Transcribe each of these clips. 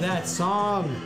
Love that song.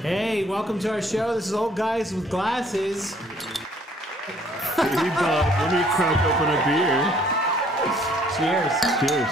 Hey, welcome to our show. This is Old Guys with Glasses. Hey, Bob, let me crack open a Cheers. beer. Cheers.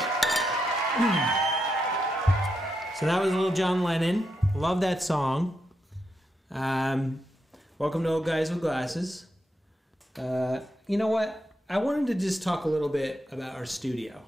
So that was a little John Lennon. Love that song. Um, welcome to Old Guys with Glasses. Uh, you know what? I wanted to just talk a little bit about our studio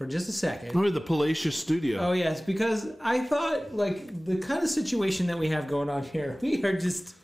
for just a second. Oh, the Palatius Studio. Oh yes, because I thought like the kind of situation that we have going on here, we are just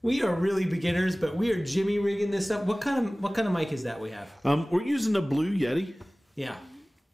we are really beginners, but we are Jimmy rigging this up. What kind of what kind of mic is that we have? Um, we're using a Blue Yeti. Yeah,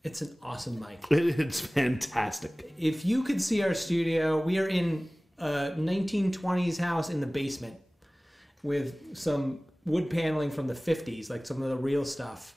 it's an awesome mic. It's fantastic. If you could see our studio, we are in a 1920s house in the basement with some wood paneling from the 50s, like some of the real stuff.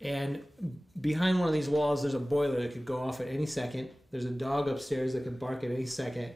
And behind one of these walls, there's a boiler that could go off at any second. There's a dog upstairs that could bark at any second.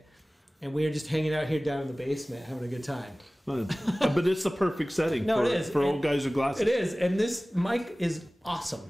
And we are just hanging out here down in the basement having a good time. But it's the perfect setting No, for, it is. for And old guys with glasses. It is, and this mic is awesome.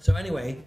So anyway,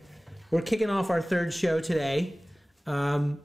we're kicking off our third show today. Um,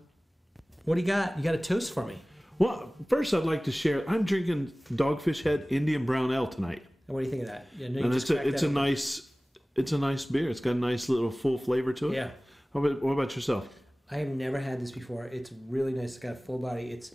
what do you got? You got a toast for me? Well, first I'd like to share. I'm drinking Dogfish Head Indian Brown Ale tonight, And what do you think of that? Yeah, no, you and it's a it's a nice it's a nice beer. It's got a nice little full flavor to it. Yeah, How about, what about yourself? I have never had this before. It's really nice. It's got a full body. It's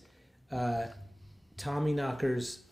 uh, Tommy Knocker's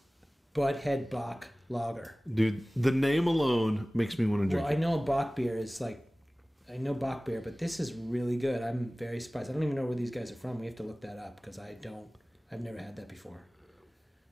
Butthead Bach Lager. Dude, the name alone makes me want to drink. Well, I know a Bock beer is like, I know Bach beer, but this is really good. I'm very surprised. I don't even know where these guys are from. We have to look that up because I don't. I've never had that before.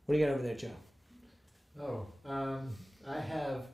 What do you got over there, Joe? Oh, um, I have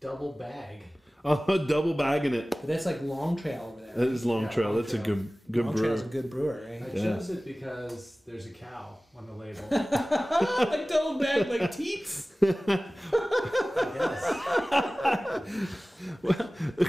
double bag. Oh, double bagging it. But that's like Long Trail over That there. is Long Yeah, Trail. Long That's a Trail. good good Long brewer. Trail's a good brewer, I right? Yeah. chose it because there's a cow on the label. like double bag, like teats. yes.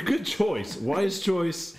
Good choice. Wise choice.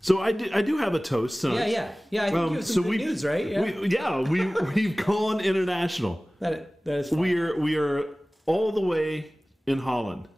so I do, I do have a toast tonight. Yeah, yeah, yeah. I think Um, you have some so good we- news, right? Yeah, We, yeah, we we've gone international. that that is. Fun. We're we are all the way in Holland.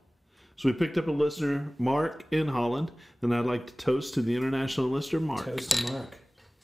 So we picked up a listener, Mark in Holland, and I'd like to toast to the international listener, Mark. toast to Mark.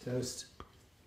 Toast.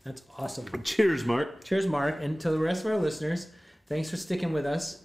That's awesome. Cheers, Mark. Cheers, Mark, and to the rest of our listeners, thanks for sticking with us.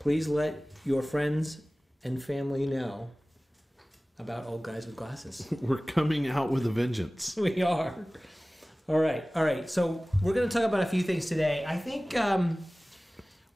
Please let your friends and family know about old guys with glasses. We're coming out with a vengeance. we are. All right, all right. So we're going to talk about a few things today. I think um,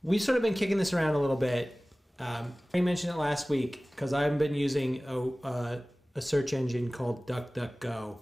we've sort of been kicking this around a little bit. Um, I mentioned it last week because I've been using a, uh, a search engine called DuckDuckGo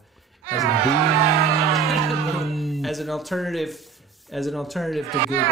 as an, as an alternative as an alternative to Google.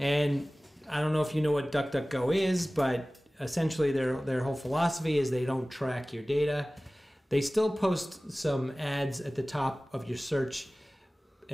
And I don't know if you know what DuckDuckGo is, but essentially their their whole philosophy is they don't track your data. They still post some ads at the top of your search.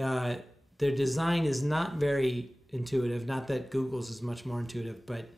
Uh, their design is not very intuitive. Not that Google's is much more intuitive, but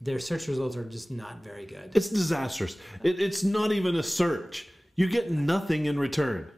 their search results are just not very good. It's disastrous. It, it's not even a search. You get nothing in return.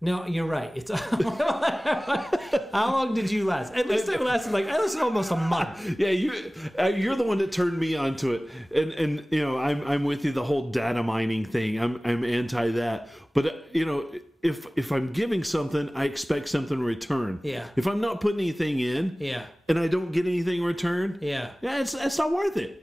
No, you're right. It's how long did you last? At least I lasted like I lasted almost a month. Yeah, you uh, you're the one that turned me onto it, and and you know I'm I'm with you the whole data mining thing. I'm I'm anti that, but uh, you know if if I'm giving something, I expect something in return. Yeah. If I'm not putting anything in, Yeah, and I don't get anything in return, yeah. yeah, it's it's not worth it.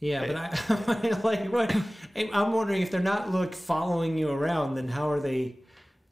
Yeah, but I like what I'm wondering if they're not like following you around, then how are they?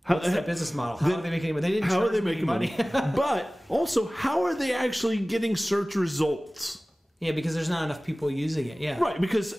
How, What's that business model? How Then- are they making money? They didn't. how are they making money? money? but also, how are they actually getting search results? yeah, because there's not enough people using it. Yeah, Right, because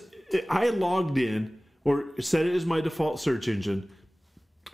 I logged in or set it as my default search engine.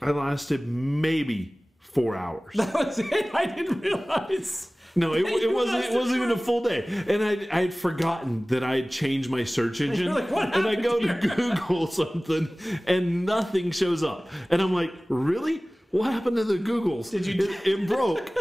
I lasted maybe four hours. that was it. I didn't realize. No, it, it wasn't. It wasn't even a full day, and I I had forgotten that I had changed my search engine. like, "What and I go to Google something, and nothing shows up, and I'm like, really? What happened to the Googles? Did you- It, it broke.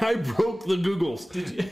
I broke the Googles. Did you?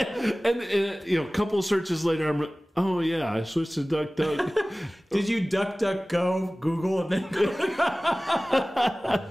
And, and, you know, a couple searches later, I'm. Oh yeah, I switched to DuckDuck. Did you duck, duck, go, Google, and then go?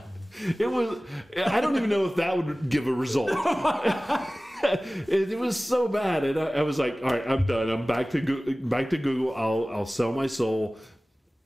It was. I don't even know if that would give a result. it, it was so bad, and I, I was like, "All right, I'm done. I'm back to Goo- back to Google. I'll I'll sell my soul."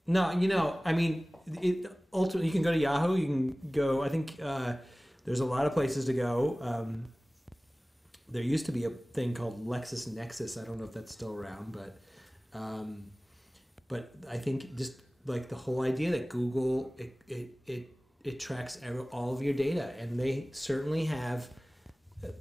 No, you know, I mean, it ultimately you can go to Yahoo. You can go. I think uh, there's a lot of places to go. Um, there used to be a thing called LexisNexis. I don't know if that's still around, but um, but I think just like the whole idea that Google it it it, it tracks all of your data, and they certainly have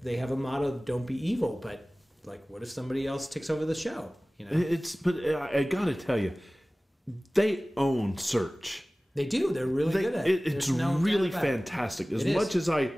they have a motto: "Don't be evil." But like, what if somebody else takes over the show? You know, It's but I, I got to tell you, they own search. they do. They're really They, good at it, it. it's no really fantastic. As It is. much as I,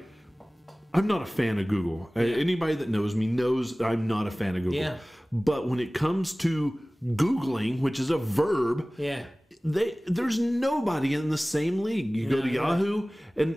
I'm not a fan of Google. Uh, Anybody that knows me knows I'm not a fan of Google. Yeah. But when it comes to googling, which is a verb, Yeah. they there's nobody in the same league. You go to you're right. Yahoo and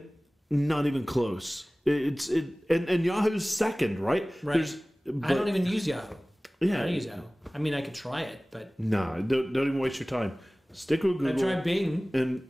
not even close. It's it and, and Yahoo's second, right? Right. There's I don't even use Yahoo. I yeah. don't use Yahoo. I mean, I could try it, but Nah, don't, don't even waste your time. Stick with Google. I tried Bing. and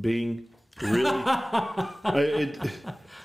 Bing. Really, I, it,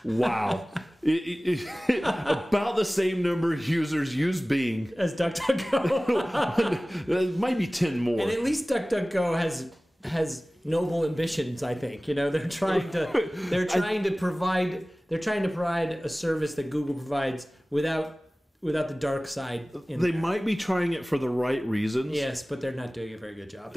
wow. It- it- it- about the same number of users use Bing. as DuckDuckGo, It might be ten more. and at least DuckDuckGo has has noble ambitions. I think you know they're trying to they're trying to provide they're trying to provide a service that Google provides without without the dark side. In they there. might be trying it for the right reasons. Yes, but they're not doing a very good job.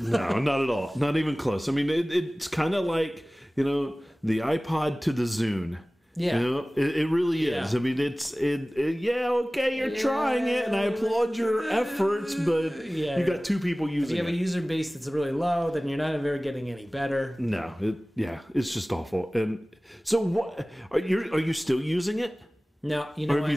No, not at all. Not even close. I mean, it, it's kind of like you know the iPod to the Zune. Yeah. You know, it, it really is. Yeah. I mean, it's it, it. Yeah, okay, you're trying it, and I applaud your efforts, but Yeah. you got two people If using you have a user base that's really low, then you're not ever getting any better. No, it, yeah, it's just awful. And so, what are you? Are you still using it? No, you know Or have what? you I-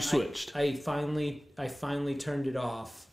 switched? I, finally, I finally turned it off.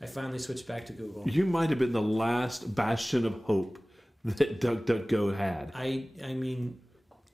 I finally switched back to Google. You might have been the last bastion of hope that DuckDuckGo had. I, I mean,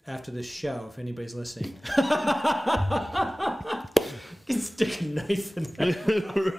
after this show, if anybody's listening, stick a knife in there.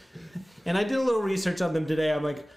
and I did a little research on them today. I'm like,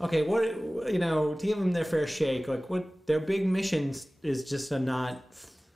okay, what you know, to give them their fair shake, like what their big mission is just to not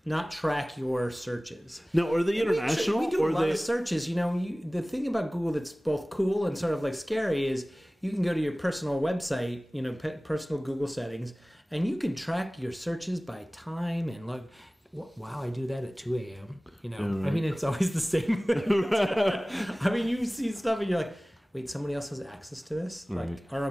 not track your searches. No, are they We international We, do or a lot they? of searches. You know, you, the thing about Google that's both cool and sort of like scary is you can go to your personal website, you know, pe- personal Google settings, and you can track your searches by time and look. Wow, I do that at 2 a.m. You know, I mean, it's always the same. I mean, you see stuff and you're like, wait, somebody else has access to this? Like, or a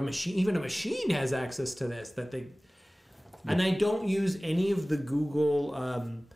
machine, even a machine has access to this that they and I don't use any of the Google. Um,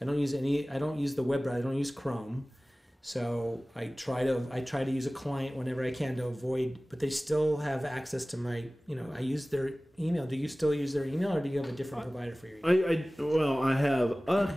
I don't use any. I don't use the web browser. I don't use Chrome. So I try to I try to use a client whenever I can to avoid. But they still have access to my. You know, I use their email. Do you still use their email, or do you have a different provider for your? email? I, I well, I have a,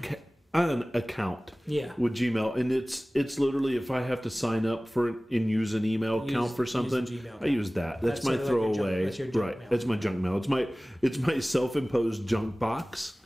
an account Yeah. with Gmail, and it's it's literally if I have to sign up for and use an email Use- account for use something, Gmail I use that. That's, That's my like your junk- throwaway. that's your junk right, mail. that's my junk mail. It's my it's my self-imposed junk box.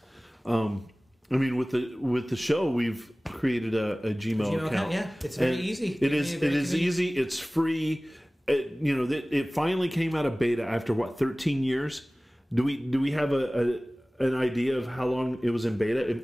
Um, I mean, with the with the show, we've created a, a Gmail, Gmail account. account, yeah. It's very And easy. It is. It is convenient. easy. It's free. It, you know, it, it finally came out of beta after what 13 years. Do we do we have a, a an idea of how long it was in beta?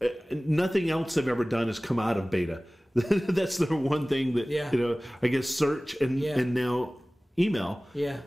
It, nothing else they've ever done has come out of beta. That's the one thing that Yeah. you know. I guess search and Yeah. and now email. Yeah.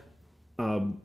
Um,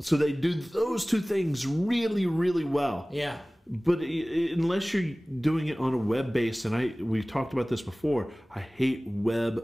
So they do those two things really, really well. Yeah. But unless you're doing it on a web base, and I we've talked about this before, I hate web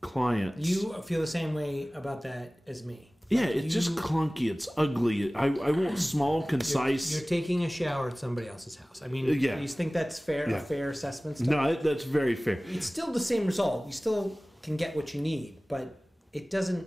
clients. You feel the same way about that as me. yeah, Like, it's just clunky. It's ugly. I, I want small, concise. You're taking a shower at somebody else's house. I mean, Uh, yeah. you think that's fair? Yeah. A fair assessment? Stuff? no, that's very fair. it's still the same result. You still can get what you need, but it doesn't.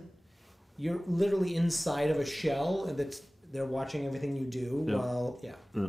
You're literally inside of a shell, and that's they're watching everything you do. Yeah. While yeah, Yeah.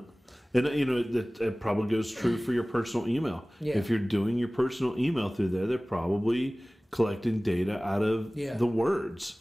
And you know that it probably goes true for your personal email. Yeah. If you're doing your personal email through there, they're probably collecting data out of Yeah. the words.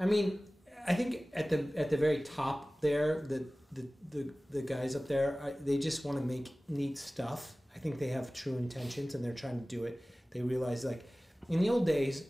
I mean, I think at the at the very top there, the the the, the guys up there, I, they just want to make neat stuff. I think they have true intentions, and they're trying to do it. They realize like in the old days,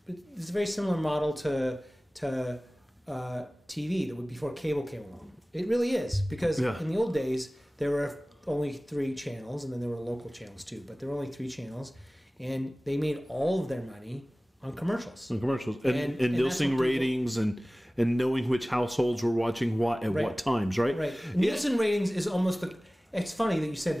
it's a very similar model to to uh, TV that would before cable came along. It really is because Yeah. in the old days there were only three channels, and then there were local channels too. But there were only three channels, and they made all of their money on commercials. on commercials and, And- and, Nielsen people- ratings and and knowing which households were watching what at Right. what times, right? Right. Nielsen ratings is almost the. It's funny that you said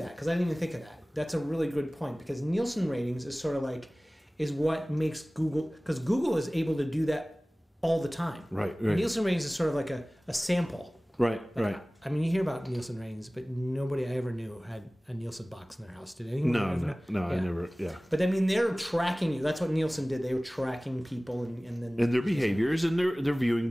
that because I didn't even think of that. That's a really good point because Nielsen ratings is sort of like is what makes Google because Google is able to do that all the time. Right, right. Nielsen ratings is sort of like a, a sample. Right, Like, right. I mean, you hear about Nielsen ratings, but nobody I ever knew had a Nielsen box in their house. Did anyone? No, no, no, I never. Yeah, But I mean, they're tracking you. That's what Nielsen did. They were tracking people, and, and then and their behaviors and their their viewing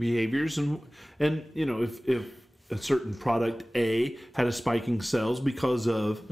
behaviors and and you know if if a certain product A had a spiking sales because of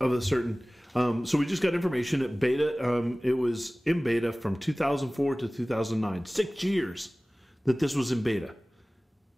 of a certain. Um, so we just got information at beta. Um, it was in beta from 2004 to 2009, six years that this was in beta.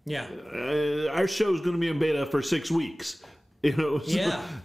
Yeah, Uh, our show is going to be in beta for six weeks. You know, so- yeah,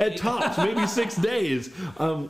at tops, maybe six days. Um,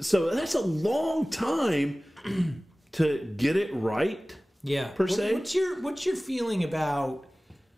so that's a long time to get it right. yeah. Per What- se? What's your What's your feeling about?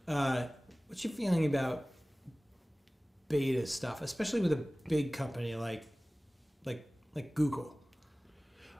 Uh, what's your feeling about beta stuff, especially with a big company like like like Google?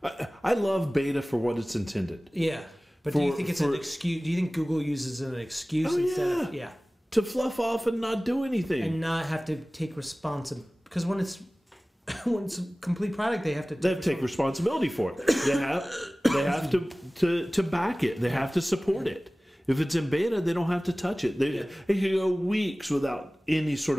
I, I love beta for what it's intended Yeah. But do you think it's for- an excuse? Do you think Google uses it as an excuse Oh, instead yeah. of yeah, to fluff off and not do anything. and not have to take responsibility? Because when it's when it's a complete product, they have to. they have to take responsibility for it. They have they have to, to to back it. They have to support it. If it's in beta, they don't have to touch it. They, Yeah. they can go weeks without any sort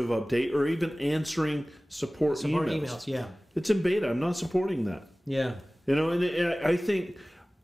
of update or even answering support, support emails. emails. Yeah. It's in beta. I'm not supporting that. Yeah. You know, and I I think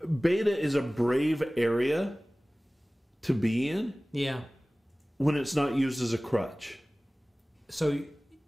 beta is a brave area to be in Yeah. when it's not used as a crutch. So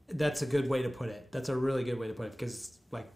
that's a good way to put it. That's a really good way to put it because like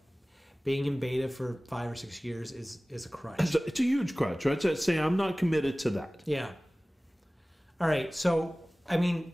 being in beta for five or six years is is a crutch. It's a, it's a huge crutch, right? So saying I'm not committed to that. Yeah. All right. So I mean,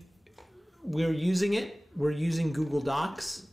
we're using it. We're using Google Docs.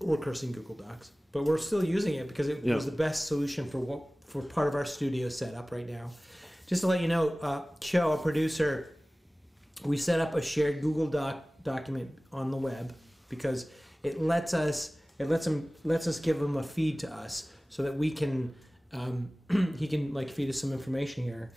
We're cursing Google Docs, but we're still using it because it Yeah. was the best solution for what for part of our studio setup right now. Just to let you know, uh, Cho, a producer, we set up a shared Google Doc document on the web because it lets us it lets him lets us give him a feed to us so that we can um, he can like feed us some information here,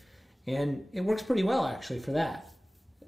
and it works pretty well actually for that.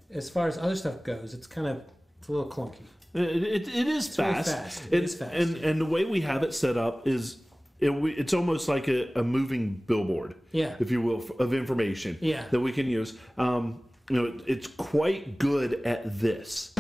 As far as other stuff goes, it's kind of it's a little clunky. It, it, it is really fast. fast. It And, is fast. And and the way we have it set up is it, it's almost like a, a moving billboard, Yeah. if you will, of information Yeah. that we can use. Um, you know, it, it's quite good at this.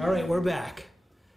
All right, we're back.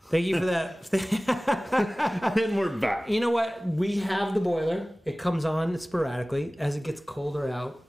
Thank you for that. and we're back. you know what? We have the boiler. It comes on sporadically. As it gets colder out,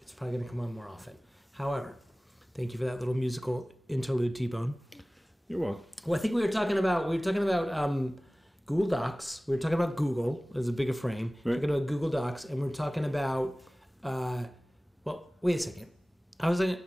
it's probably going to come on more often. However, thank you for that little musical interlude, T Bone. You're welcome. Well, I think we were talking about we were talking about um, Google Docs. We were talking about Google as a bigger frame. Right. Talking about Google Docs, and we are talking about. Uh, well, wait a second. I was like,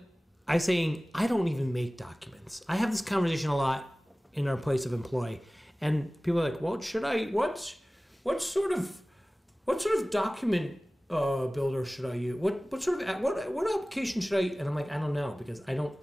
I saying I don't even make documents. I have this conversation a lot in our place of employ, and people are like, "Well, should I? What? What sort of? What sort of document uh, builder should I use? What what sort of what what application should I?" And I'm like, I don't know because I don't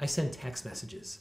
I send text messages.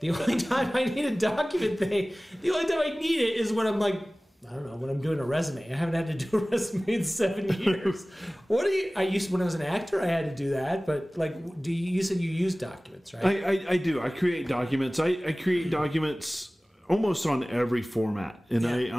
The only time I need a document thing, the only time I need it is when I'm like, I don't know, when I'm doing a resume. I haven't had to do a resume in seven years. what do you? I used when I was an actor, I had to do that. But like, do you? You said you use documents, right? I, I, I do. I create documents. I, I create documents almost on every format, and Yeah. I,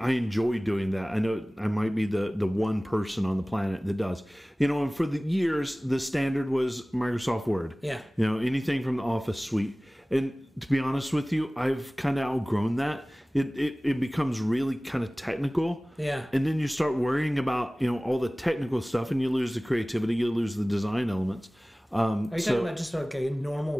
I I enjoy doing that. I know I might be the the one person on the planet that does. You know, and for the years, the standard was Microsoft Word. Yeah. You know, anything from the Office suite. And to be honest with you, I've kind of outgrown that. It, it it becomes really kind of technical. Yeah. And then you start worrying about you know all the technical stuff, and you lose the creativity, you lose the design elements. Um, Are you so- talking about just like a normal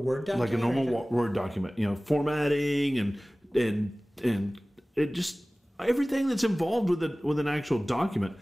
Word document? like a normal or- Word document, you know, formatting and and and it just everything that's involved with it with an actual document.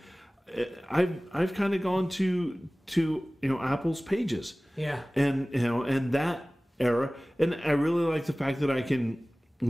Eh, I've I've kind of gone to to you know Apple's Pages Yeah. and you know and that era, and I really like the fact that I can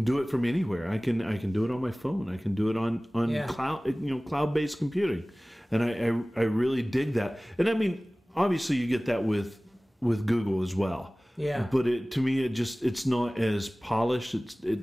do it from anywhere. I can I can do it on my phone. I can do it on on Yeah. cloud you know cloud based computing, and I, I I really dig that. And I mean, obviously you get that with with Google as well. Yeah. But it to me, it just it's not as polished. It's it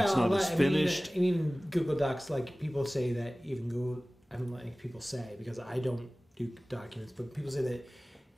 it's not as I mean, finished. even, even Google Docs, like people say that even Google, I don't like people say because I don't do documents, but people say that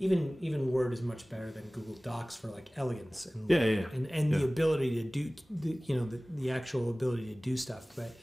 even even Word is much better than Google Docs for like elegance and Yeah, yeah, and, and yeah. the ability to do the, you know the, the actual ability to do stuff. But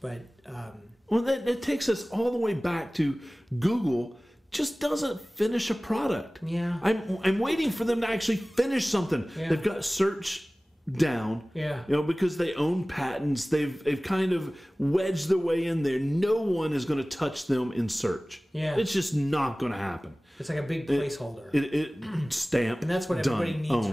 but um, Well, that, that takes us all the way back to Google just doesn't finish a product. yeah I'm I'm waiting for them to actually finish something. Yeah. They've got search down. yeah You know, because they own patents, they've they've kind of wedged their way in there. No one is going to touch them in search. Yeah. it's just not going to happen. it's like a big placeholder. It, it stamp. and that's what done, everybody needs owned.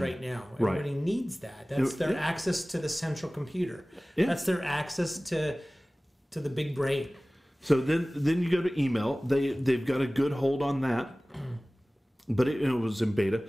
right now. Right. Everybody needs that. That's their Yeah. access to the central computer. Yeah. That's their access to to the big brain. So then then you go to email. They they've got a good hold on that, mm. but it, it was in beta.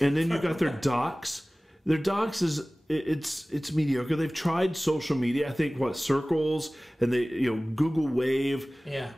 And then you got their docs. Their docs is it's it's mediocre. They've tried social media. I think what circles and they you know Google Wave. Yeah.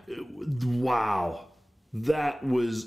Wow, that was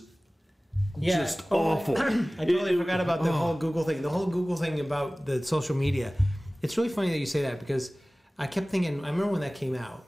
Yeah. just Oh, awful. I totally It- it- forgot about the oh. whole Google thing. The whole Google thing about the social media. It's really funny that you say that because I kept thinking. I remember when that came out,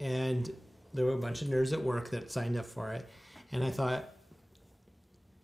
and there were a bunch of nerds at work that signed up for it, and I thought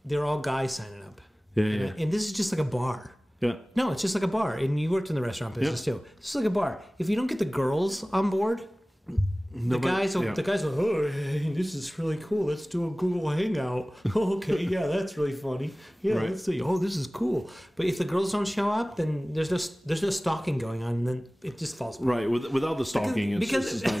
they're all guys signing up. Yeah, And, yeah, and this is just like a bar. Yeah. No, it's just like a bar. And you worked in the restaurant business too. It's just like a bar. If you don't get the girls on board, the Nobody- guys, will, yeah. the guys will. Oh, hey, this is really cool. Let's do a Google Hangout. Oh, okay, yeah, that's really funny. Yeah, Right. let's see. Oh, this is cool. But if the girls don't show up, then there's no there's no stalking going on. And then it just falls. apart. Right, without the stalking, it's, because it's not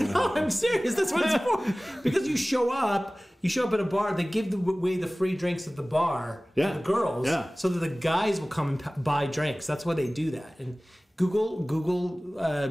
no. I'm serious. That's what it's for. because you show up, you show up at a bar. They give away the free drinks at the bar Yeah. to the girls, Yeah. so that the guys will come and buy drinks. That's why they do that. And Google Google uh,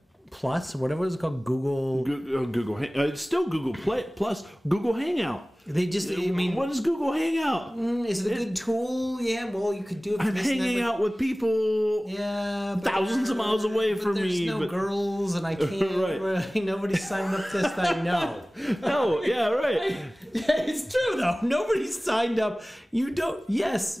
Plus whatever it's called, Google. Google, uh, Google uh, it's still Google Play plus Google Hangout. They just. I mean, what is Google Hangout? mm, is it a good tool? Yeah. Well, you could do it. I'm this and that, hanging out with people. Yeah, thousands of miles away but from there's me, no but- girls, and I can't. Right. really- Nobody's signed up to this that No. know. Oh, yeah, right. yeah, it's true though. Nobody signed up. You don't. Yes,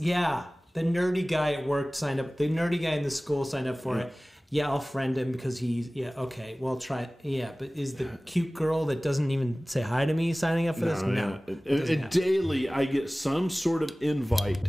yeah. The nerdy guy at work signed up. The nerdy guy in the school signed up for it. Yeah, I'll friend him because he's yeah okay. Well, try it. Yeah, but is the cute girl that doesn't even say hi to me signing up for this? Oh, No. yeah. it And- doesn't and happen. daily, I get some sort of invite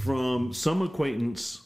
from some acquaintance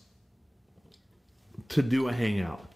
to do a hangout.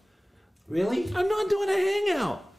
Really? I'm not doing a hangout.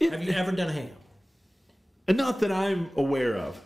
It- Have you ever done a hangout? and not that I'm aware of.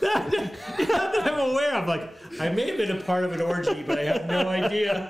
That I'm aware of. Like, I may have been a part of an orgy, but I have no idea.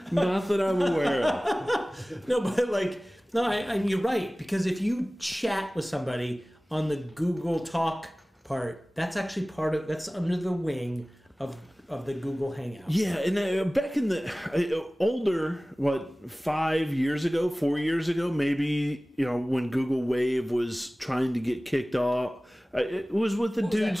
Not that I'm aware of. No, but like, no, I, and you're right because if you chat with somebody on the Google Talk part, that's actually part of that's under the wing of of the Google Hangout. Yeah, and uh, back in the uh, older, what five years ago, four years ago, maybe you know when Google Wave was trying to get kicked off, uh, it was with the What was dudes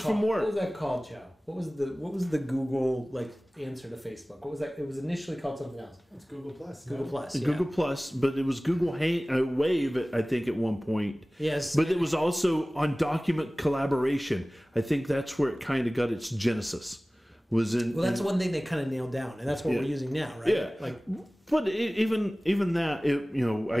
from called? What was that called, Joe? What was the what was the Google like answer to Facebook? What was that? It was initially called something else. It's Google Plus. Google no? Plus. Yeah. Google Plus, but it was Google Hang- uh, Wave, I think, at one point. Yes. But it was also on document collaboration. I think that's where it kind of got its genesis. Was in well, that's in- one thing they kind of nailed down, and that's what Yeah. we're using now, right? Yeah. Like, But e- even even that, it, you know, I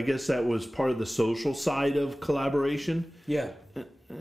guess that was part of the social side of collaboration. yeah.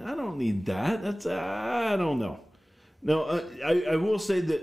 I don't need that. That's I don't know. No, uh, I I will say that,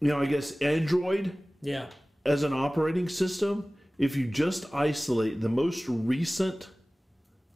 you know, I guess Android Yeah. as an operating system, if you just isolate the most recent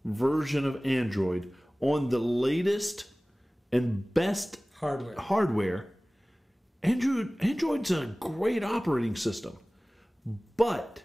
version of Android on the latest and best Hardware. hardware, Android Android's a great operating system, but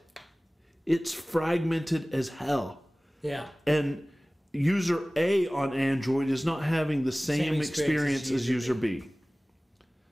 it's fragmented as hell, Yeah. and user A on Android is not having the same, Same experience experience, as as user user B.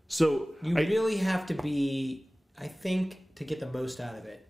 So You I, really have to be, I think, to get the most out of it,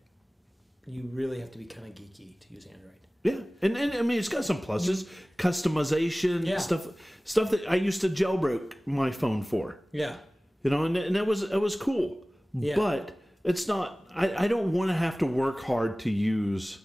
you really have to be kind of geeky to use Android. Yeah, and, and I mean it's got some pluses, customization Yeah. stuff, stuff that I used to jailbreak my phone for, Yeah. You know, and, and that was that was cool. Yeah. But it's not. I, I don't want to have to work hard to use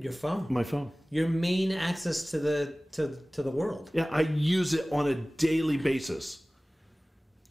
Your phone. My phone. Your main access to the to to the world. Yeah, I use it on a daily basis.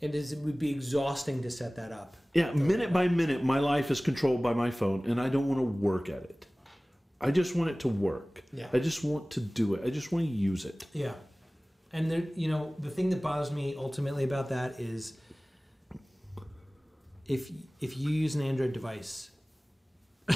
It is. It would be exhausting to set that up. Yeah, minute by minute, my life is controlled by my phone, and I don't want to work at it. I just want it to work. Yeah. I just want to do it. I just want to use it. Yeah. And there, you know, the thing that bothers me ultimately about that is if if you use an Android device, All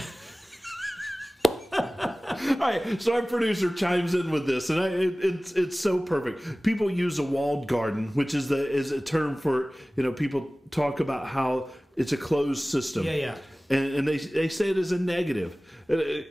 right, so our producer chimes in with this, and I, it, it's it's so perfect. People use a walled garden, which is the is a term for you know people talk about how it's a closed system. Yeah, yeah. And, and they they say it as a negative. Uh,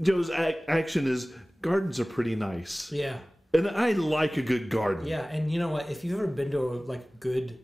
Joe's ac- action is gardens are pretty nice, yeah, and I like a good garden. yeah, and you know what? If you've ever been to a like good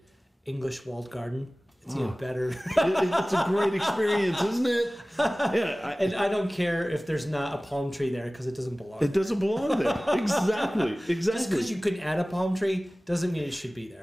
English walled garden, it's even better. It- it's a great experience, isn't it? Yeah, I, and I don't care if there's not a palm tree there because it doesn't belong. it doesn't belong there. Exactly, Exactly. Just because you couldn't add a palm tree doesn't mean it should be there.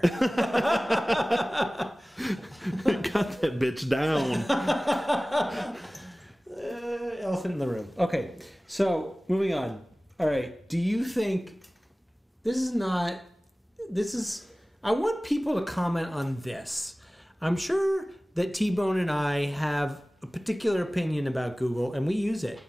got that bitch down. Uh, elephant in the room. Okay, so moving on. All right, do you think this is not? This is. I want people to comment on this. I'm sure that T Bone and I have a particular opinion about Google, and we use it.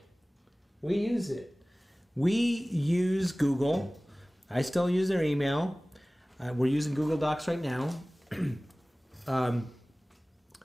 We use it. We use Google. I still use their email. Uh, we're using Google Docs right now. um,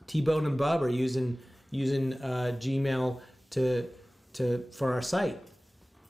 T Bone and Bub are using using uh, Gmail to to for our site.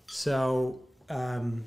So um,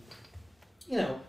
you know,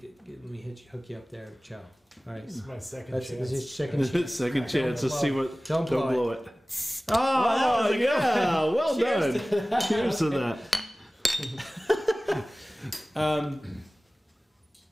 get, get, let me hit you, hook you up there, Joe. All right, This is my second that's, chance. that's your second chance. Second chance to see what. Don't blow, Don't blow it. it. Oh, Oh, yeah. Well Cheers done. Cheers to that. Um,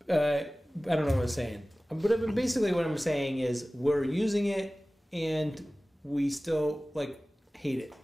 uh, I don't know what I'm saying, but basically what I'm saying is we're using it and we still like hate it.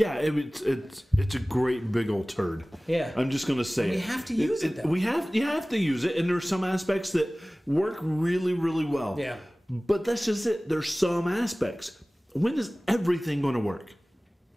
Yeah, it, it's it's it's a great big old turd. Yeah. I'm just gonna say We it. have to use it, though. We have you have to use it, and there are some aspects that work really really well. Yeah. But that's just it. There's some aspects. When is everything going to work?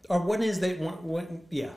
Or when is they want? When, yeah,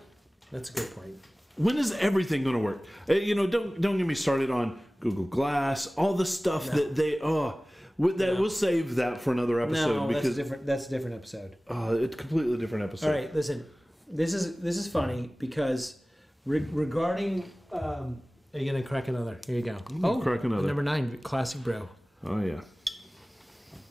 that's a good point. When is everything going to work? Uh, You know, don't don't get me started on Google Glass, all the stuff No. that they oh. We- That No. we'll save that for another episode no, that's a because different. That's a different episode. uh, it's a completely different episode. All right, listen. This is this is funny because re- regarding. Um, are you gonna crack another? Here you go. I'll crack another. Number nine, classic bro. Oh yeah,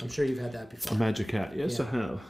I'm sure you've had that before. a. Magic Hat. Yes, Yeah. I have.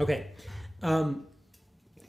Okay. Um,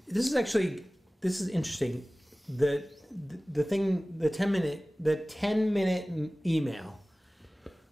this is actually this is interesting. The, the the thing the ten minute the ten minute email.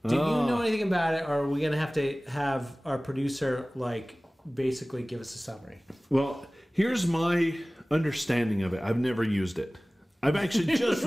Do you Oh. know anything about it, or are we gonna have to have our producer like basically give us a summary? Well, here's my understanding of it. I've never used it. I've actually just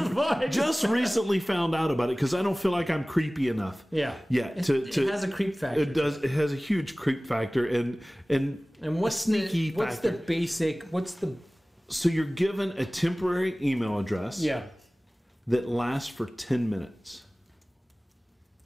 just recently found out about it because I don't feel like I'm creepy enough. Yeah. Yeah, It, to- it has a creep factor. It does. It has a huge creep factor, and and and what's sneaky the what's factor. the basic? What's the so you're given a temporary email address yeah? that lasts for ten minutes.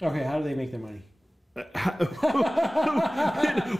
Okay, how do they make their money?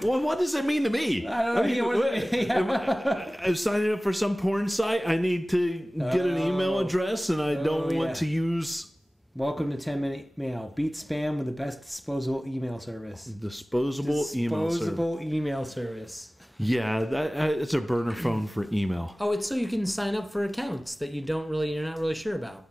well, what does it mean to me? I don't know. I mean, what what, mean? I, I'm signing up for some porn site. I need to get an email Oh. address, and I don't Oh, want yeah. to use Welcome to ten minute mail. Beat spam with the best disposable email service. disposable, email service. Disposable email service. Yeah, that, uh, it's a burner phone for email. Oh, it's so you can sign up for accounts that you don't really, you're not really sure about.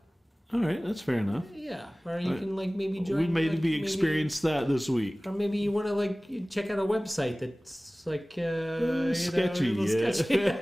All right, that's fair enough. Yeah, or you can like maybe join. we maybe like, be experienced that this week. or maybe you want to like check out a website that's like uh, you know, sketchy, yeah. sketchy.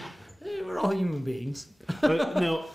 Hey, We're all human beings. Uh, now,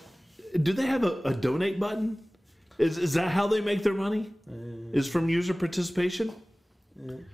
do they have a, a donate button? Is, is that how they make their money? Is from user participation? Mm,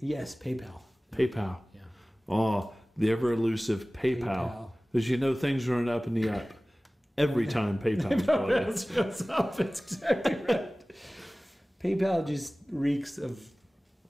Yes, PayPal. PayPal. Yeah. Oh, the ever elusive PayPal. PayPal. Because you know things run up in the up every time PayPal's brought up. That's up. That's exactly right. PayPal just reeks of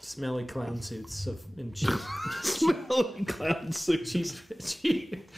smelly clown suits of and cheap, smelly clown suits. cheap, cheap,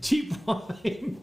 cheap wine.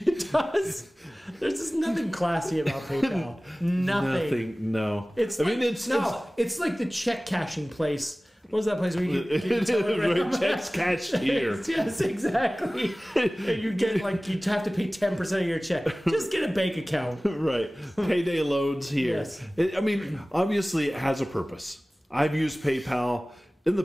It does. There's just nothing classy about PayPal. Nothing. Nothing. No. It's I like, mean, it's no. It's, like the check cashing place. What was that place where you It's, get your telegram? right, checks cashier. yes, exactly. And you get like you have to pay ten percent of your check. Just get a bank account. right. Payday loads here. Yes. It- I mean, obviously, it has a purpose. I've used PayPal in the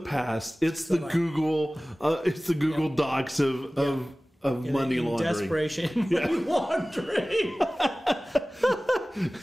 past. It's the like- Google. Uh, it's the Google Docs of of, of money in laundering. Desperation. Money laundering.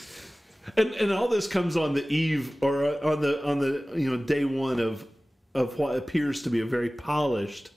And and all this comes on the eve or uh, on the on the you know day one of of what appears to be a very polished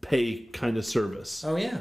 pay kind of service. Oh yeah.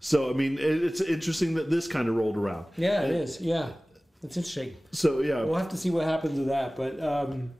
So I mean, it, it's interesting that this kind of rolled around. Yeah, it is. Yeah. It's interesting. So yeah, We'll have to see what happens with that. But um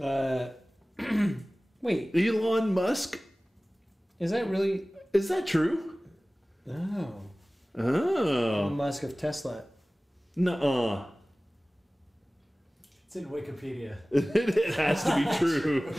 uh wait, Elon Musk is that really is that true? Oh. Oh, Elon Musk of Tesla. no, It's in Wikipedia. it has to be true.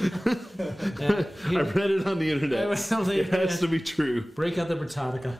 Yeah, I read it on the internet. It has to be true. Break out the Britannica.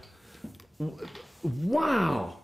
Wow.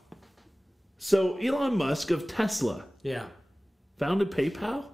So Elon Musk of Tesla Yeah. founded PayPal,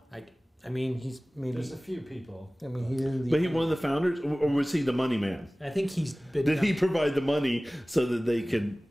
I I mean he's maybe There's a few people. I mean he's in the but he one of the founders, or was he the money man? I think he's been Did done, he provide the money so that they could?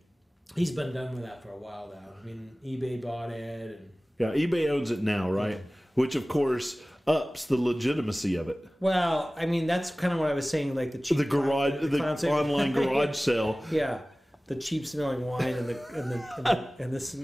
he's been done with that for a while now. I mean eBay bought it and Yeah, eBay owns it now, right? Which of course ups the legitimacy of it. well, I mean that's kind of what I was saying like the cheap The garage, clown- the clown saying- online garage sale. yeah. The cheap smelling wine and the and the and, the, and this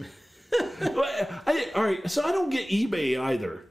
I, all right, so I don't get eBay either.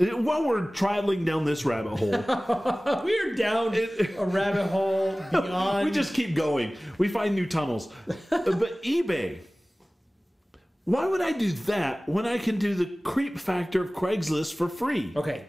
While we're traveling down this rabbit hole, we're down a rabbit hole beyond we just keep going. We find new tunnels. but eBay, why would I do that when I can do the creep factor of Craigslist for free? Okay.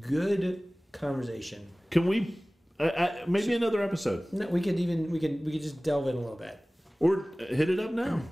Good conversation. Can we? Uh, uh, maybe another episode, No, we could even we could we could just delve in a little bit. or hit it up now.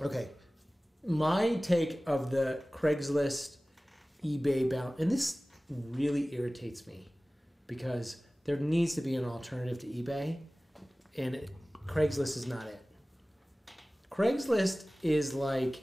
Okay. My take of the Craigslist eBay bound and this really irritates me because there needs to be an alternative to eBay and it, Craigslist is not it. Craigslist is like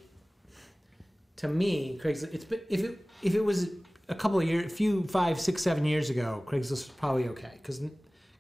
to me Craigslist it's if it if it was a couple of years a few five six seven years ago Craigslist was probably okay cuz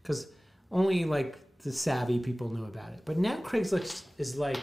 cuz only like the savvy people knew about it. But now Craigslist is like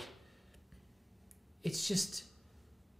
it's just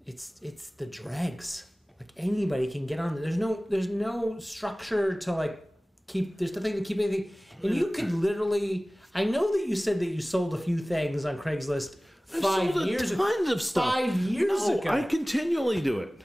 it's it's the dregs like anybody can get on there there's no there's no structure to like keep there's nothing to keep anything and you could literally i know that you said that you sold a few things on craigslist I've five sold years tons of stuff. five years no, ago I continually do it.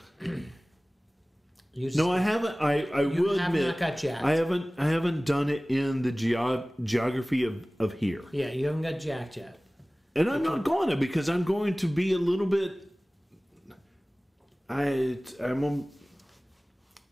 just, No, I haven't. I, I will have admit not got jacked I haven't. I haven't done it in the geo- geography of, of here, yeah you haven't got jacked yet and I'm not going to because I'm going to be a little bit. I I'm. um,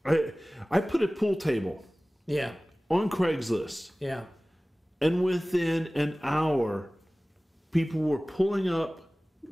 I I put a pool table yeah on Craigslist, yeah and within an hour, people were pulling up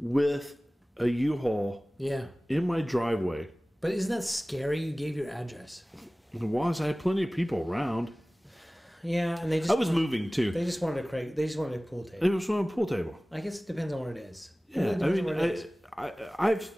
with a U-Haul yeah in my driveway. but isn't that scary you gave your address It was. I had plenty of people around. yeah and they just I was want- moving too. they just wanted a craig they just wanted a pool table It was on a pool table. i guess it depends on what it is Yeah, really I mean, on it. I, I, I've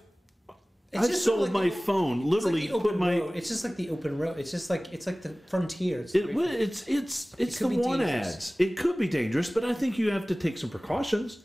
It's just sold like my the- phone. It's like Literally the put my. road. It's just like the open road. It's just like it's like the frontier. It's It, well, it's it's it's the could be one dangerous. ads. It could be dangerous, but I think you have to take some precautions.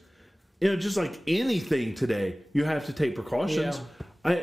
You know, just like anything today, you have to take precautions. I, uh,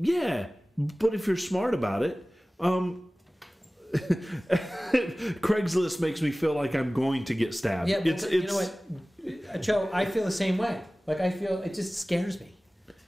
yeah, but if you're smart about it, um, Craigslist makes me feel like I'm going to get stabbed. yeah, but it's you know what, Uh, Joe? I feel the same way. Like I feel it just scares me.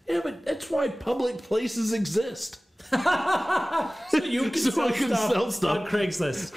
Yeah, but that's why public places exist. So you can, So sell, can stuff sell stuff. on Craigslist.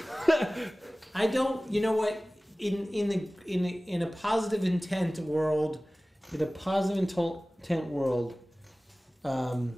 I don't. You know what? In in the in the, in a positive intent world, in a positive intent intent world, um,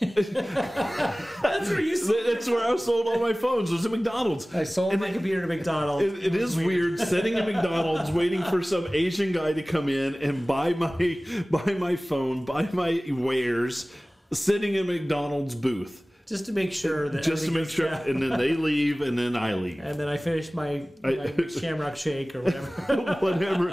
that's where you. sold- That's where I sold all my phones. Was at McDonald's. I sold my computer to McDonald's. It, it is weird sitting at McDonald's waiting for some Asian guy to come in and buy my buy my phone, buy my wares, sitting in McDonald's booth. just to make sure that just to make sure, down. and then they leave, and then I leave. And then I finish my, I- my Shamrock Shake or whatever. Whatever.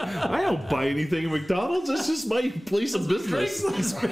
I don't buy anything at McDonald's. It's just my place of business.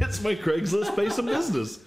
It's my Craigslist place of business.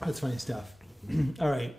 That's funny stuff. All right.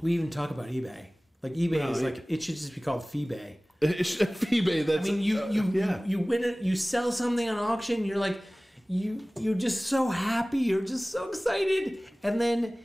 We even talk about eBay. Like eBay No, is it- like it should just be called Feebay. eBay. That's. I mean, you you, uh, yeah. you you win it. You sell something on auction. You're like, you you're just so happy. You're just so excited, and then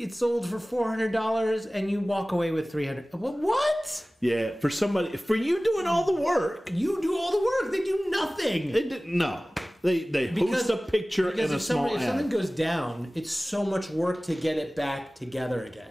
it it sold for four hundred dollars, and you walk away with three hundred. What? yeah. For somebody, for you doing all the work, You do all the work. They do nothing. they didn't. No, they they Because- host a picture and a if, somebody, small if something goes down, it's so much work to get it back together again.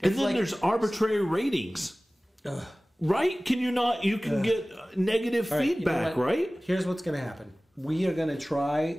And then like- there's arbitrary ratings. Ugh. Right? Can you not? You can get uh, negative right, you know feedback, right? Here's what's going to happen. We are going to try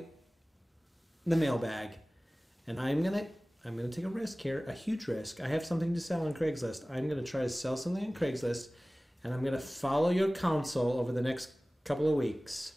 the mailbag, and I'm going to I'm going to take a risk here, a huge risk. I have something to sell on Craigslist. I'm going to try to sell something on Craigslist, and I'm going to follow your counsel over the next couple of weeks,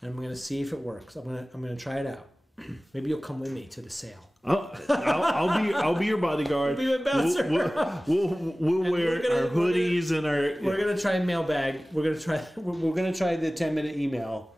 and I'm going to see if it works. I'm going to I'm going to try it out. Maybe you'll come with me to the sale. I'll, I'll, I'll be I'll be your bodyguard. Be my bouncer. We'll, we'll, we'll, we'll wear gonna- our we're gonna- hoodies and our. We're gonna try mailbag. We're gonna try. We're, we're gonna try the ten minute email.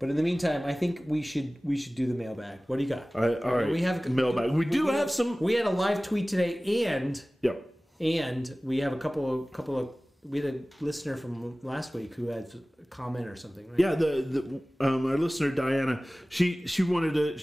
But in the meantime, I think we should we should do the mailbag. What do you got? All right, all right. We have a, mailbag. We do have some. We had a live tweet today, and Yeah. and we have a couple of couple of. We had a listener from last week who had a comment or something, right? Yeah, the, the um, our listener Diana, she she wanted to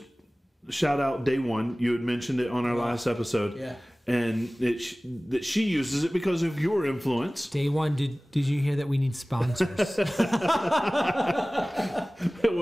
shout out day one. You had mentioned it on our last episode, Yeah. and it, that she uses it because of your influence. Day one, did did you hear that we need sponsors?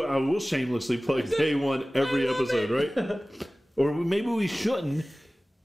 I will shamelessly plug day one every episode, right? Or maybe we shouldn't,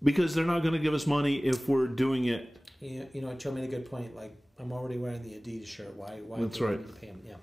because they're not going to give us money if we're doing it. You know, you know, Joe made a good point. Like, I'm already wearing the Adidas shirt. Why? Why? That's do I right. need to pay him? Yeah.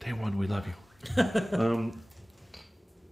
Day one, we love you. um,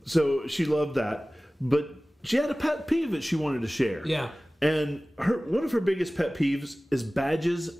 so she loved that, but she had a pet peeve that she wanted to share. yeah. And her one of her biggest pet peeves is badges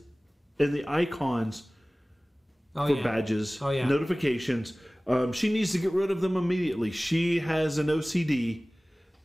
and the icons Oh for yeah. badges, Oh, yeah. notifications. Um, she needs to get rid of them immediately. She has an OCD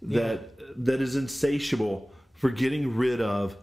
that that is insatiable for getting rid of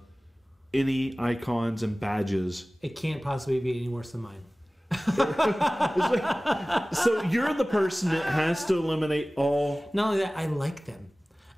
any icons and badges. It can't possibly be any worse than mine. So you're the person that has to eliminate all. Not only that, I like them.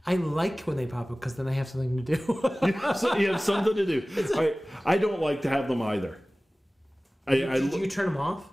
I like when they pop up because then I have something to do. so you have something to do. I I don't like to have them either. I, I Did you turn them off?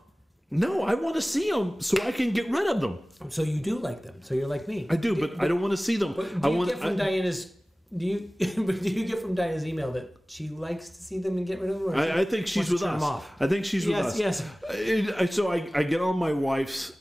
No, I want to see them so I can get rid of them. So you do like them. So you're like me. I do, but I don't want to see them. But I do you want. get from I, Diana's? Do you? but do you get from Diana's email that she likes to see them and get rid of them? or I, I think she's with us. I think she's with Yes, us. yes. I- I- so I, I get on my wife's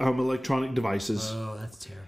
um, electronic devices, Oh, that's terrible.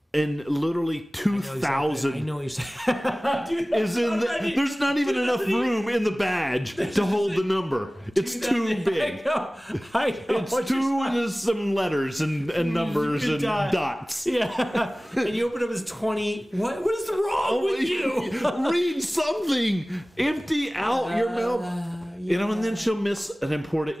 And literally 2,000 I know exactly- I know you're. Dude, is in. The, there's not even enough room in the badge to hold the number. It's too I big. know. I know. It's two and there's some letters and, and numbers and dot. dots. Yeah, and you open up as twenty. What? What is wrong oh, with you? Read something. Empty out uh, your mail. You know, and then she'll miss an important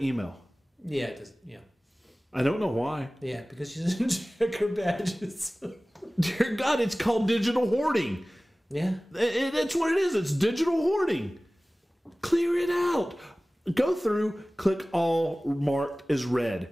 email. Yeah, it does. Yeah, I don't know why. yeah, because she doesn't check her badges. Dear God, it's called digital hoarding. yeah, It- It's what it is. It's digital hoarding. Clear it out. Go through, click all marked as red.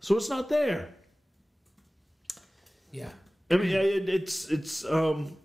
So it's not there. yeah. I mean, it, it's it's um.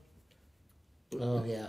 Oh yeah,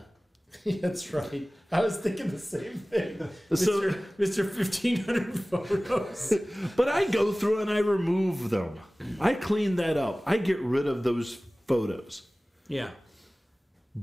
that's right. I was thinking the same thing. So- Mister fifteen hundred photos. But I go through and I remove them. I clean that up. I get rid of those photos. yeah,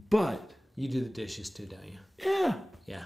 But you do the dishes too, don't you? yeah, Yeah,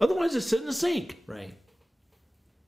otherwise it's sit in the sink right.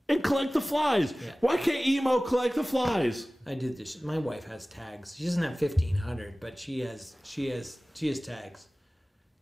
and collect the flies. Yeah. Why can't emo collect the flies? I do this. My wife has tags. She doesn't have fifteen hundred, but she has she has she has tags.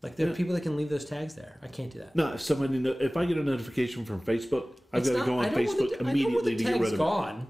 Like there are people that can leave those tags there. I can't do that. No, if somebody, no- if I get a notification from Facebook, I've got to go on Facebook the- I know when immediately to get rid of it. gone.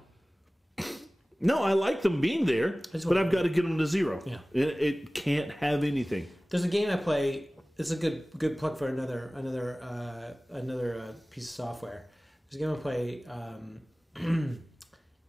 No, I like them being there, but I've got to get them to zero. Yeah. It, it can't have anything. There's a game I play. It's a good good plug for another another uh, another uh, piece of software. There's a game I play, um,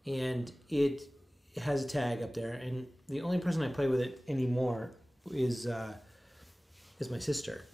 and it has a tag up there, and the only person I play with it anymore is uh, is my sister.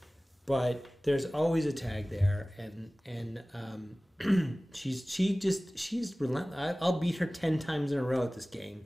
But there's always a tag there, and and um, she's she just she's relentless. I'll beat her ten times in a row at this game,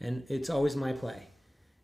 and it's always my play.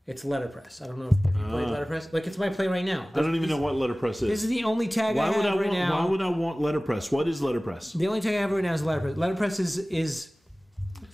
It's letterpress. I don't know if you played Ah. letterpress. Like it's my play right now. I don't even know what letterpress is. This is. the only tag Why I have I right want? now. Why would I want letterpress? What is letterpress? The only tag I have right now is letterpress. Letterpress is is.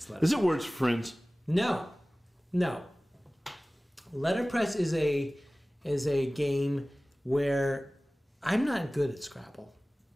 Letterpress. Is it words for friends? No, no. Letterpress is a is a game where I'm not good at Scrabble.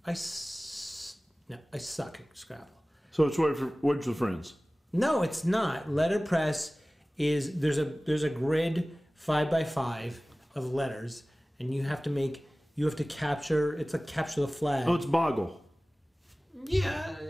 I s- no, I suck at Scrabble. So it's word for, words for friends. No, it's not. Letterpress is there's a there's a grid five by five of letters, and you have to make you have to capture. It's like capture the flag. Oh, it's Boggle. yeah. uh,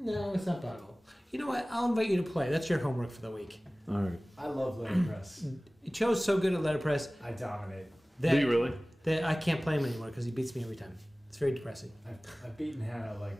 No, it's not Boggle. You know what? I'll invite you to play. That's your homework for the week. All right. I love letterpress. Joe's so good at letterpress I dominate. that Do you really? that I can't play him anymore because he beats me every time. It's very depressing. I've, I've beaten Hannah like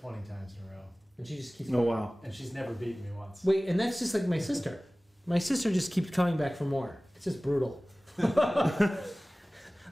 20 times in a row. And she just keeps. Oh wow. And she's never beaten me once. Wait, and that's just like my sister. My sister just keeps coming back for more. It's just brutal.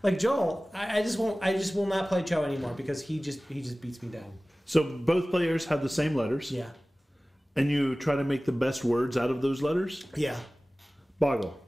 like Joel, I, I just won't. I just will not play Joe anymore because he just he just beats me down. So both players have the same letters, Yeah. and you try to make the best words out of those letters. Yeah. Boggle.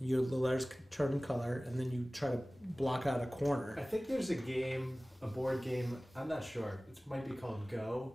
Your the letters turn color, and then you try to block out a corner. I think there's a game, a board game, I'm not sure. It might be called Go,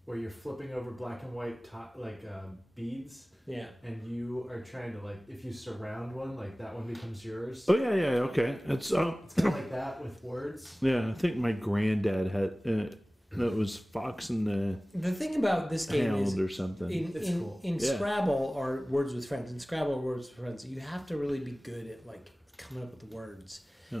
where you're flipping over black and white to- like uh, beads, Yeah. and you are trying to like if you surround one, like that one becomes yours. Oh yeah, yeah, okay. It's um, It's kind of like that with words. yeah. I think my granddad had. Uh, no, it was Fox and the The thing about this game is or something. in It's in, cool. in Yeah. Scrabble or Words with Friends. In Scrabble or Words with Friends, you have to really be good at like coming up with the words. Yeah.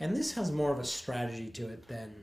And this has more of a strategy to it than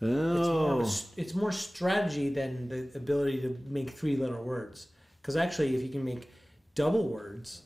it's more, of a Oh, s it's more strategy than the ability to make three letter words. Because actually, if you can make double words,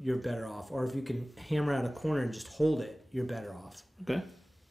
you're better off. Or if you can hammer out a corner and just hold it, you're better off. okay.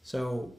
So,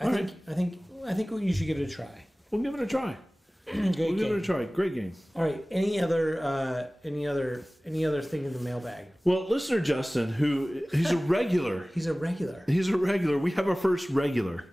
I All think I think I think you should give it a try. We'll give it a try. Great we'll give it a game. try. Great game. All right. Any other uh, any other any other thing in the mailbag? Well, listener Justin, who he's a regular. He's a regular. He's a regular. We have our first regular.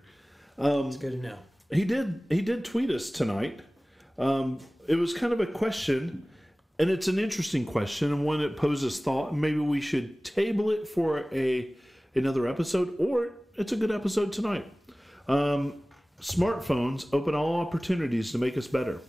It's good to know. He did. He did tweet us tonight. Um, it was kind of a question, and it's an interesting question and one that poses thought. Maybe we should table it for a another episode, or it's a good episode tonight. Um, smartphones open all opportunities to make us better.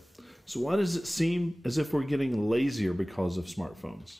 So why does it seem as if we're getting lazier because of smartphones?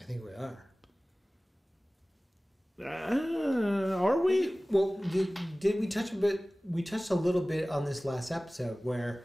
I think we are. Uh, are we? Well, did, did we touch a bit? We touched a little bit on this last episode where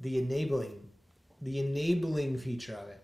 the enabling, the enabling feature of it.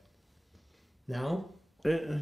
No. Uh,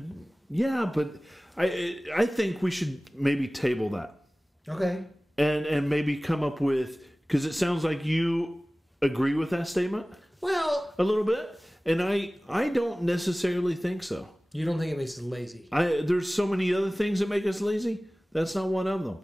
yeah, but I I think we should maybe table that. Okay. And and maybe come up with because it sounds like you agree with that statement? Well, a little bit. And i i don't necessarily think so. You don't think it makes us lazy? i there's so many other things that make us lazy. That's not one of them.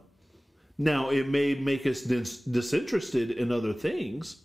Now it may make us dis- disinterested in other things.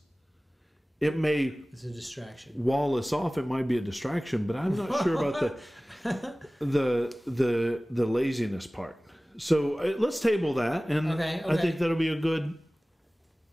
It may It's a distraction. wall us off. It might be a distraction but i'm not sure about the the the the laziness part so uh, let's table that and Okay, i okay. think that'll be a good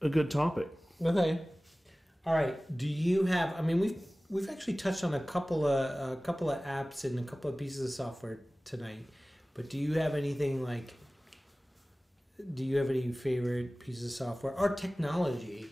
a good topic Okay. All right. Do you have? I mean, we've we've actually touched on a couple of a couple of apps and a couple of pieces of software tonight, but do you have anything like? Do you have any favorite pieces of software or technology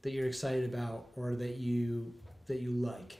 that you're excited about or that you that you like?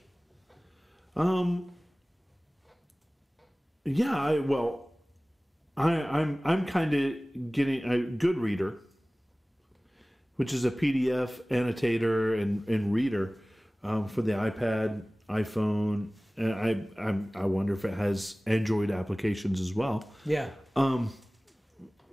Um. Yeah, I well, I I'm I'm kind of getting a GoodReader, which is a PDF annotator and and reader um, for the iPad, iPhone. And I I'm, I wonder if it has Android applications as well. Yeah. Um,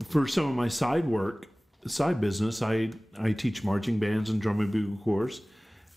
For some of my side work, side business, I I teach marching bands and drum and bugle corps,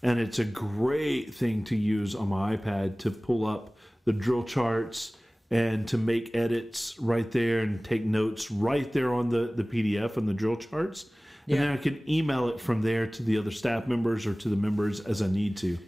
and it's a great thing to use on my iPad to pull up the drill charts and to make edits right there and take notes right there on the the PDF and the drill charts, and then I can email it from there to the other staff members or to the members as I need to.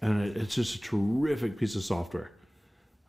and it, it's just a terrific piece of software.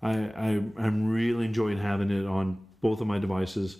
I, I I'm really enjoying having it on both of my devices.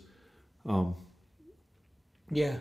Um, Yeah,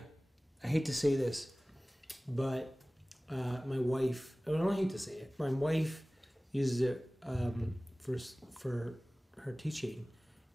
I hate to say this, but uh, my wife. I don't hate to say it. My wife uses it um, for for her teaching,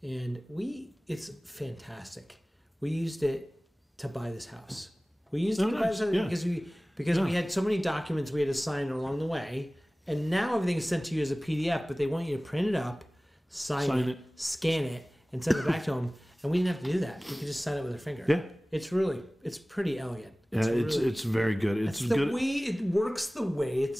and we. It's fantastic. We used it to buy this house. We used it Oh, to buy nice. this house Yeah. because we because we had so many documents we had to sign along the way, and now everything is sent to you as a PDF. But they want you to print it up, sign, Sign it, it. scan it, and send it back to them. And we didn't have to do that. We could just sign it with our finger. yeah, It's really, it's pretty elegant. yeah, it's really, it's very good. It's it's the good. way it works the way it's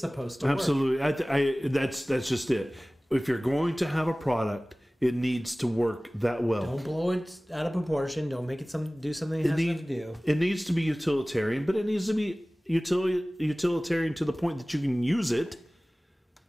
supposed to work. Absolutely, I, I that's that's just it. If you're going to have a product, it needs to work that well. Don't blow it out of proportion. Don't make it some do something it It has need- to do. It needs to be utilitarian, but it needs to be util- utilitarian to the point that you can use it,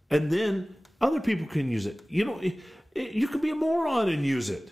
and then other people can use it. You know, it- you can be a moron and use it.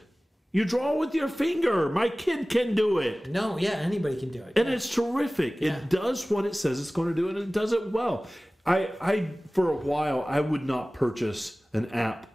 You draw with your finger. My kid can do it. No, yeah, anybody can do it. and it's terrific. Yeah. It does what it says it's going to do, and it does it well. I, I, for a while, I would not purchase an app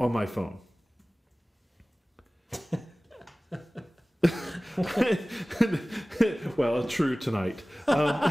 on my phone. well, true tonight. Um,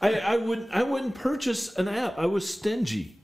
I, I would, I wouldn't purchase an app. I was stingy,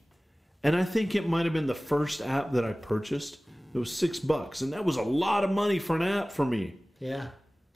and I think it might have been the first app that I purchased. It was six bucks, and that was a lot of money for an app for me. yeah.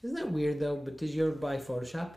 Isn't that weird though? But did you ever buy Photoshop?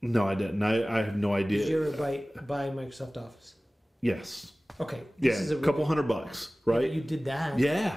No, I didn't. I, I have no idea. Did you ever buy buy Microsoft Office? Yes. Okay. Yeah, is a a couple hundred bucks, right? You did that. Yeah.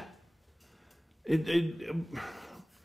It, it, um,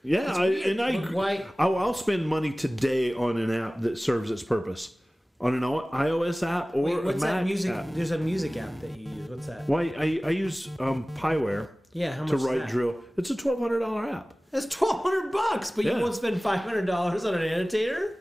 yeah, I, and I, why? I will I'll spend money today on an app that serves its purpose, on an iOS app or Wait, a what's Mac that music? app. There's a music app that you use. What's that? Why I, I use um, Pyware Yeah, how much to write drill. It's a twelve hundred dollar app. That's twelve hundred bucks, but Yeah. you won't spend five hundred dollars on an annotator.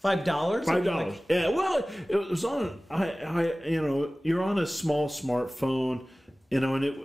Five dollars. five dollars. yeah, well, it was on. I, I, you know, you're on a small smartphone, you know, and it.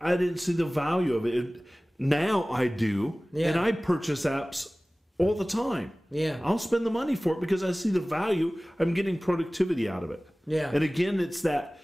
I didn't see the value of it. it now I do, Yeah. and I purchase apps all the time. Yeah. I'll spend the money for it because I see the value. I'm getting productivity out of it. Yeah. And again, it's that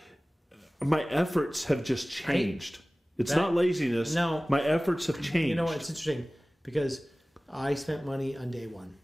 my efforts have just changed. it's that- not laziness. No. my efforts have changed. You know what? It's interesting because I spent money on day one.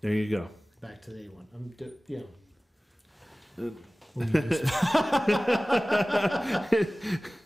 There you go. Back to day one. I'm, do- you know.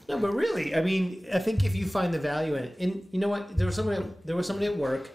no, but really, I mean, I think if you find the value in it, and you know what, there was somebody, there was somebody at work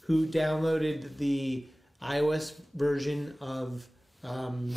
who downloaded the iOS version of um,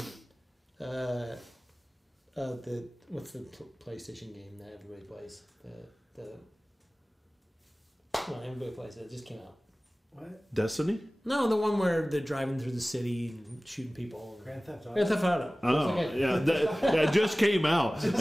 uh, uh, the what's the pl- PlayStation game that everybody plays? The the on, everybody plays it. It just came out. What? Destiny. No, the one where they're driving through the city and shooting people. Grand Theft Auto. Grand Theft Auto. Oh, It's like a- yeah, that, that just came out. I, I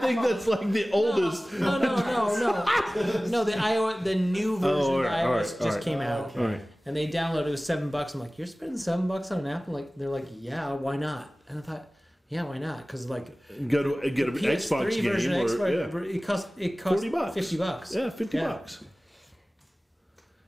think that's like the oldest. No, no, no, no, no. The iOS, the new oh, version Oh, all right, of iOS all right, just all right. came out, All right. and they downloaded it was seven bucks. I'm like, you're spending seven bucks on an app? I'm like, they're like, yeah, why not? And I thought, yeah, why not? Because like Go to get an PS3 Xbox game version of or Xbox, yeah, it cost it cost 40 bucks. fifty bucks. yeah, fifty Yeah. bucks.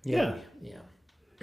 Yeah, yeah.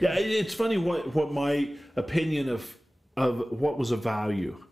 Yeah, it- it's funny what what my opinion of of what was a value,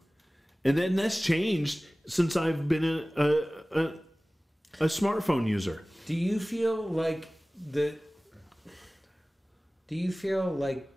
and then that's changed since I've been a a, a, a smartphone user. Do you feel like the? Do you feel like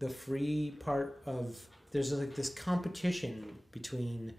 the free part of there's like this competition between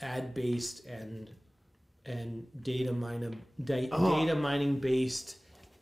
ad based and and data mining da- Oh. data mining based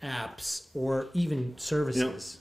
apps or even services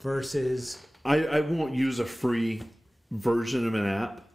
versus I, I won't use a free version of an app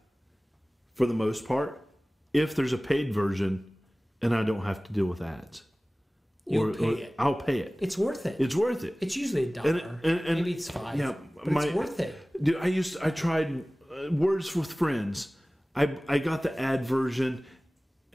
for the most part if there's a paid version and I don't have to deal with ads. You'll pay it. I'll pay it. it's worth it. It's worth it. It's usually a dollar. And- and- and- Maybe it's five. yeah, but my- it's worth it. Dude, I used I tried uh, Words with Friends. I I got the ad version,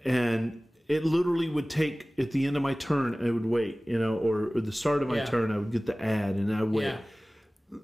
and it literally would take at the end of my turn. I would wait, you know, or, or the start of my Yeah. turn. I would get the ad, and I would wait. Yeah.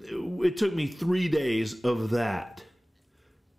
It, it took me three days of that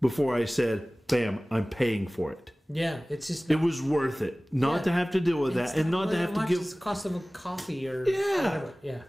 before I said, "Bam, I'm paying for it." Yeah. It's just It was worth it, not Yeah. to have to deal with It's that, and not to have to give the cost of a coffee or Yeah. whatever. Yeah.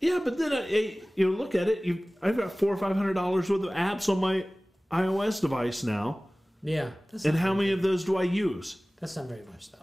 Yeah, but then I, I- you know, look at it. You, I've got four or five hundred dollars worth of apps on my iOS device now, Yeah. And how many of those do I use? That's not very much though.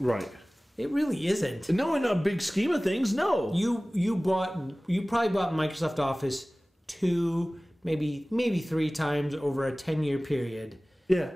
Right. It really isn't. No, in a big scheme of things, no. You you bought you probably bought Microsoft Office two maybe maybe three times over a ten year period, yeah.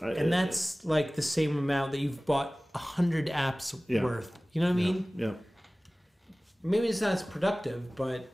I- and that's like the same amount that you've bought a hundred apps Yeah. worth. You know what I mean? yeah. Maybe it's not as productive, but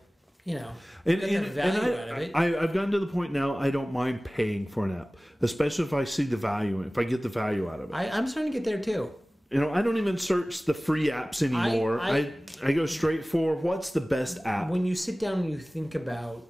you know, And, get the value and out of it. I, I, I've gotten to the point now I don't mind paying for an app, especially if I see the value, if I get the value out of it. I, I'm starting to get there too. you know, I don't even search the free apps anymore. I, I- I, go straight for what's the best app. When you sit down and you think about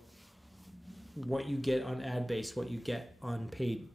what you get on ad based, what you get on paid,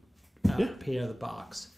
uh, Yeah. paid out of the box,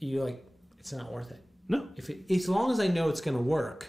you're like it's not worth it. No. If it, as long as I know it's going to work,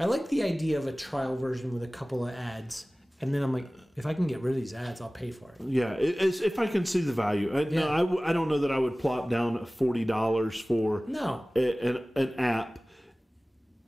I like the idea of a trial version with a couple of ads, and then I'm like, if I can get rid of these ads, I'll pay for it. Yeah, it's, if I can see the value. I, Yeah. No, I, w- I don't know that I would plop down forty dollars for No, a, an, an app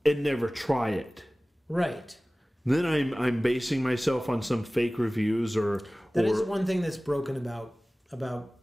and never try it. right. Then I'm I'm basing myself on some fake reviews or That or is one thing that's broken about about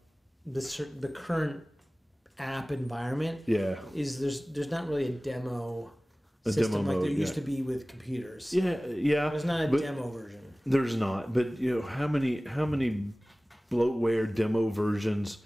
the the current app environment yeah is there's there's not really a demo A system demo like mode, there used to be with computers. yeah yeah. There's not a but demo version. There's not, but you know how many how many bloatware demo versions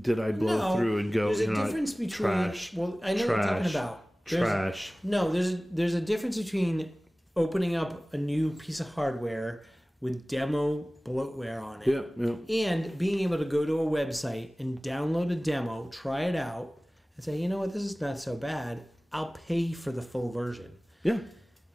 did I blow No, through and go? There's a difference between trash, well, I know what you're talking about. There's- trash. No, there's there's a difference between opening up a new piece of hardware with demo bloatware on it Yeah, yeah. and being able to go to a website and download a demo, try it out, and say, you know what, this is not so bad. I'll pay for the full version. Yeah.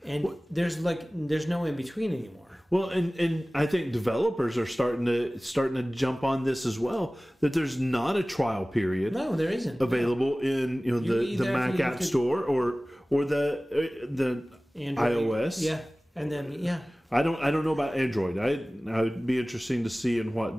And there's like there's no in between anymore. Well, and, and I think developers are starting to starting to jump on this as well. That there's not a trial period No, there isn't. available in you know the, the Mac App Store or or the uh, the Android, iOS. Yeah, and then yeah, I don't I don't know about Android. I I would be interesting to see in what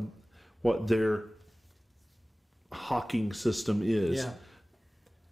what their hawking system is. yeah.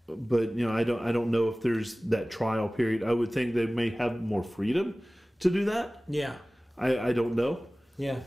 But you know I don't I don't know if there's that trial period. I would think they may have more freedom to do that. Yeah, I I don't know. yeah,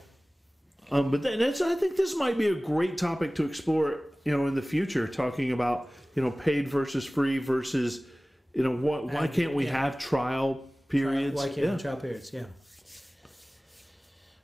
Um, but then I think this might be a great topic to explore, you know, in the future, talking about, you know, paid versus free versus, you know, what, why can't we yeah. have trial periods? Why can't yeah. trial periods? Yeah.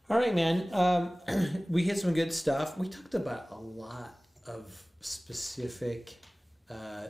All right, man. Um, we hit some good stuff. We talked about a lot of specific uh,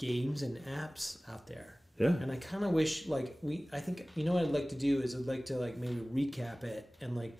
games and apps out there, yeah. and I kind of wish like we. I think you know what I'd like to do is I'd like to like maybe recap it and like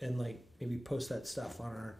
and like maybe post that stuff on our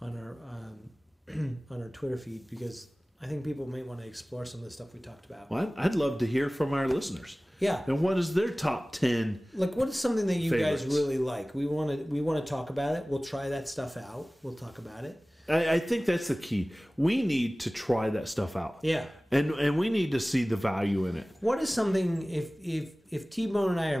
on our um, on our Twitter feed because I think people might want to explore some of the stuff we talked about. Well, I'd, I'd love to hear from our listeners. Yeah. And what is their top 10? Like, what is something that you guys really like? We want to we want to talk about it. We'll try that stuff out. We'll talk about it. I, I think that's the key. We need to try that stuff out. Yeah. And, and we need to see the value in it. What is something if if if T Bone and I are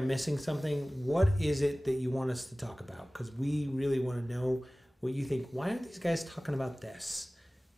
missing something? What is it that you want us to talk about? Because we really want to know what you think. Why aren't these guys talking about this?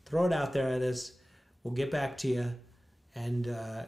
Throw it out there at us. We'll get back to you, and uh,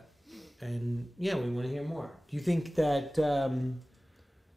and yeah, we want to hear more. Do you think that? Um,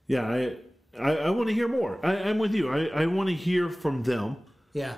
Yeah, I, I, I want to hear more. I, I'm with you. I, I want to hear from them. yeah.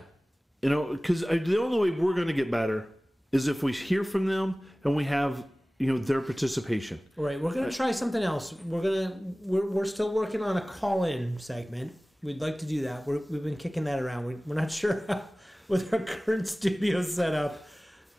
You know, because the only way we're going to get better is if we hear from them and we have, you know, their participation. All right, we're gonna try something else. We're gonna we're, we're still working on a call-in segment. We'd like to do that. We're, we've been kicking that around. We, we're not sure how, with our current studio setup.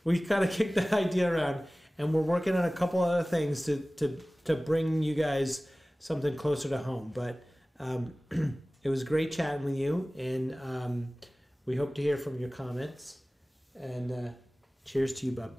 We kind of kicked that idea around, and we're working on a couple other things to to to bring you guys something closer to home. But um, it was great chatting with you, and um, we hope to hear from your comments. And uh, cheers to you, bub.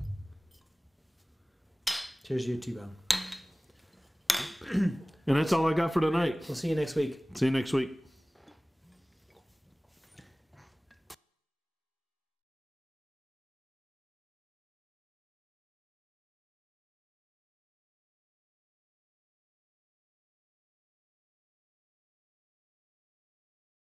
Cheers to you too, bub. And that's all I got for tonight. We'll see you next week. See you next week.